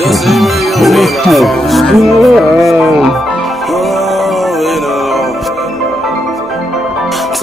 Just see me, you need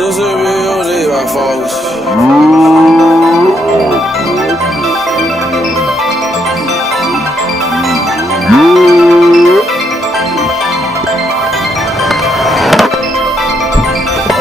Me, you need my folks.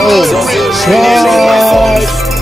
Oh, Just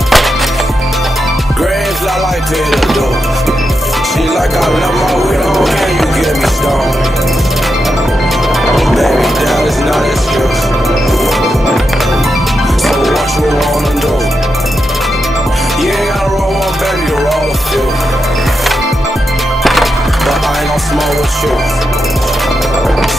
smoke with you.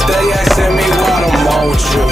Stay asking me what I'm on with you.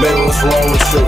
Baby, what's wrong with you?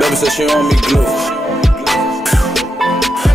Baby said she on me glue.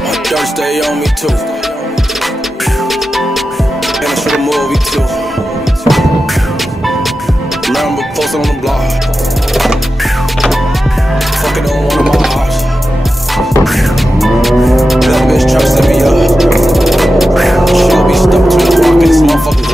My dirt stay on me too. And I shoot a movie too. Remember posting on the block.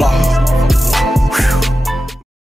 block.